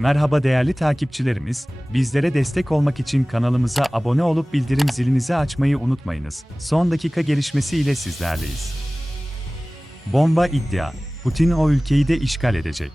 Merhaba değerli takipçilerimiz, bizlere destek olmak için kanalımıza abone olup bildirim zilinizi açmayı unutmayınız. Son dakika gelişmesi ile sizlerleyiz. Bomba iddia, Putin o ülkeyi de işgal edecek.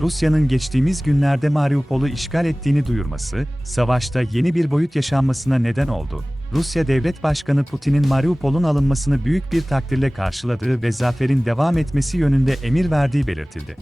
Rusya'nın geçtiğimiz günlerde Mariupol'u işgal ettiğini duyurması, savaşta yeni bir boyut yaşanmasına neden oldu. Rusya Devlet Başkanı Putin'in Mariupol'un alınmasını büyük bir takdirle karşıladığı ve zaferin devam etmesi yönünde emir verdiği belirtildi.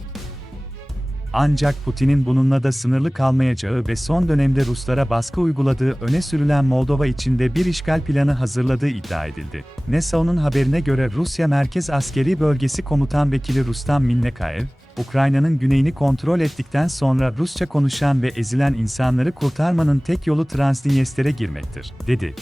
Ancak Putin'in bununla da sınırlı kalmayacağı ve son dönemde Ruslara baskı uyguladığı öne sürülen Moldova içinde bir işgal planı hazırladığı iddia edildi. NESAO'nun haberine göre Rusya Merkez Askeri Bölgesi Komutan Vekili Rustam Minnekaev, Ukrayna'nın güneyini kontrol ettikten sonra Rusça konuşan ve ezilen insanları kurtarmanın tek yolu Transdinyester'e girmektir, dedi.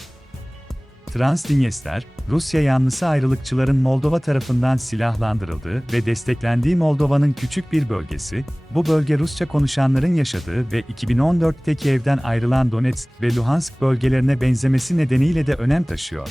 Transdinyester, Rusya yanlısı ayrılıkçıların Moldova tarafından silahlandırıldığı ve desteklendiği Moldova'nın küçük bir bölgesi, bu bölge Rusça konuşanların yaşadığı ve 2014'teki evden ayrılan Donetsk ve Luhansk bölgelerine benzemesi nedeniyle de önem taşıyor.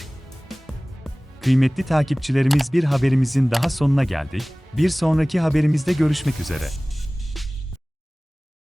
Kıymetli takipçilerimiz bir haberimizin daha sonuna geldik, bir sonraki haberimizde görüşmek üzere.